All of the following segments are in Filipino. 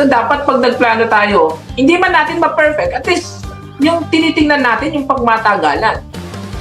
So dapat pag nagplano tayo, hindi man natin ma-perfect, at least yung tinitingnan natin yung pagmatagalan.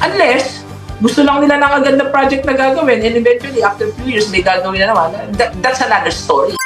Unless, gusto lang nila ng agad na project na gagawin and eventually after few years may gagawin na naman, that, that's another story.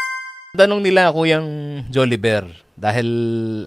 Tanong nila Kuyang Joliver dahil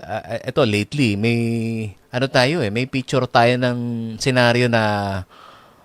ah, ito lately may ano tayo eh may picture tayo ng senaryo na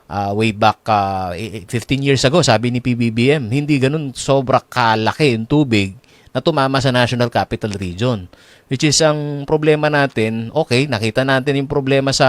ah, way back ah, eh, eh, 15 years ago sabi ni PBBM hindi ganun sobra kalaki yung tubig na tumama sa National Capital Region. Which is ang problema natin okay nakita natin yung problema sa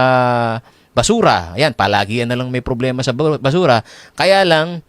basura. Ayan palagian na lang may problema sa ba- basura. Kaya lang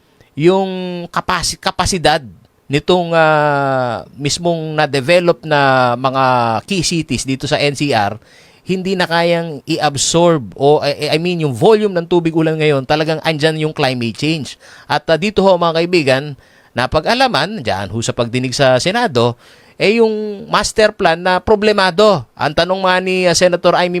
yung kapasi- kapasidad nitong ah, mismong na-develop na mga key cities dito sa NCR hindi na kayang i-absorb o I, I mean yung volume ng tubig ulan ngayon talagang andyan yung climate change. At ah, dito ho mga kaibigan, napag-alaman diyan ho sa pagdinig sa Senado eh yung master plan na problemado. Ang tanong nga ni ah, Senator Amy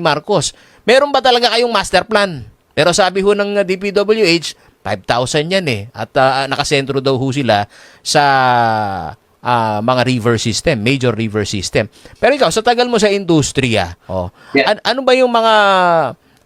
Marcos, meron ba talaga kayong master plan? Pero sabi ho ng ah, DPWH, 5,000 yan eh. At ah, nakasentro daw ho sila sa ah, mga river system, major river system. Pero ikaw, sa tagal mo sa industriya, oh, Yeah. an- ano ba yung mga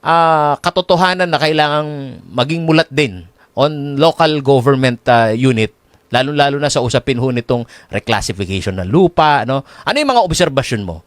ah, katotohanan na kailangang maging mulat din on local government ah, unit lalo-lalo na sa usapin ho nitong reclassification ng lupa, no? Ano yung mga obserbasyon mo?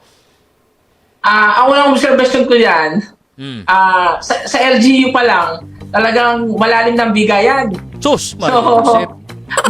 Ah, ang unang observation ko yan, Mm. ah, sa, sa LGU pa lang, talagang malalim ng bigayan. Sus, So,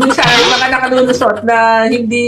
minsan mga nakanulusot na hindi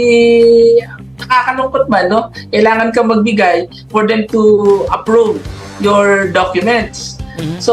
nakakalungkot man, no? Kailangan ka magbigay for them to approve your documents. Mhm. So,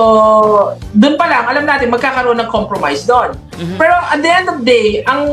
doon pa lang, alam natin, magkakaroon ng compromise doon. Mhm. Pero at the end of the day, ang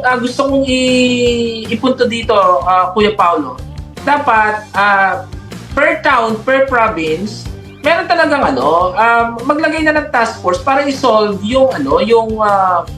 ah, gusto kong i- ipunto dito, ah, Kuya Paulo, dapat ah, per town, per province, meron talagang ano, um, maglagay na ng task force para i-solve yung ano, yung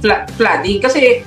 fla- flooding kasi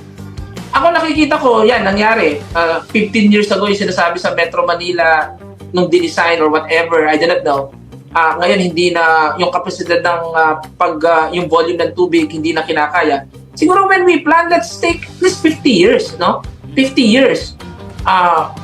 ako nakikita ko, yan, nangyari. Ah, 15 years ago yung sinasabi sa Metro Manila nung dinesign or whatever, I do not know. Ah, ngayon hindi na yung kapasidad ng ah, pag ah, yung volume ng tubig hindi na kinakaya. Siguro when we plan, let's take at least 50 years, no? 50 years. Ah,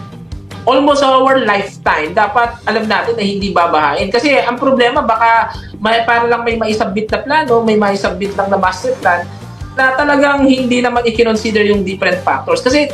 almost our lifetime, dapat alam natin na hindi babahain. Kasi ang problema, baka may, para lang may maisabit na plano, may maisabit lang na master plan, na talagang hindi naman i-consider yung different factors. Kasi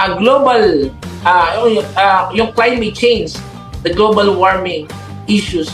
a global, ah, yung, ah, yung climate change, the global warming issues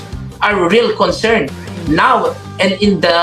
are real concern now and in the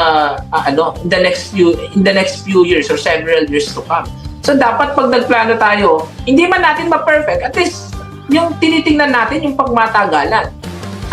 ah, ano in the next few in the next few years or several years to come. So dapat pag nagplano tayo, hindi man natin ma-perfect, at least yung tinitingnan natin yung pagmatagalan.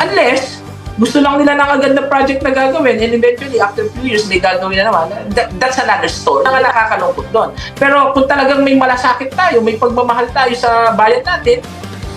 Unless gusto lang nila ng agad na project na gagawin and eventually after few years may gagawin na naman, that, that's another story. Ang nakakalungkot doon. Pero kung talagang may malasakit tayo, may pagmamahal tayo sa bayan natin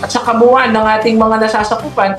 at sa kabuuan ng ating mga nasasakupan,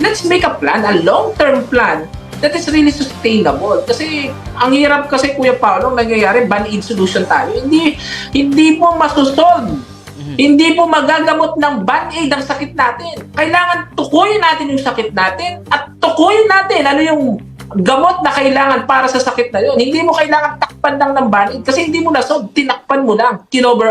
let's make a plan, a long-term plan that is really sustainable. Kasi ang hirap kasi Kuya Paolo, ang nangyayari, band-aid solution tayo. Hindi hindi po masusolve. Hindi po magagamot ng band-aid ang sakit natin. Kailangan tukuyin natin yung sakit natin at tukuyin natin ano yung gamot na kailangan para sa sakit na yun. Hindi mo kailangan takpan lang ng band-aid kasi hindi mo na solve, tinakpan mo lang, kinover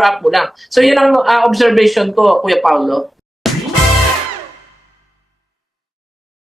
up mo lang. So yun ang ah, observation ko, Kuya Paolo.